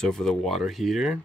So for the water heater,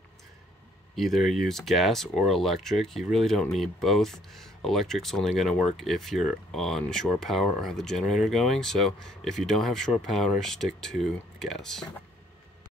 either use gas or electric. You really don't need both. Electric's only going to work if you're on shore power or have the generator going. So if you don't have shore power, stick to gas.